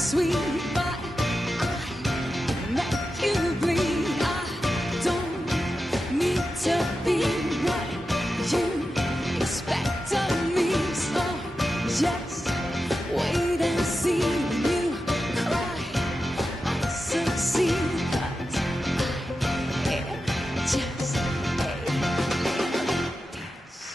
sweet.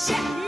Check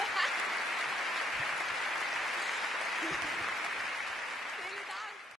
Thank you.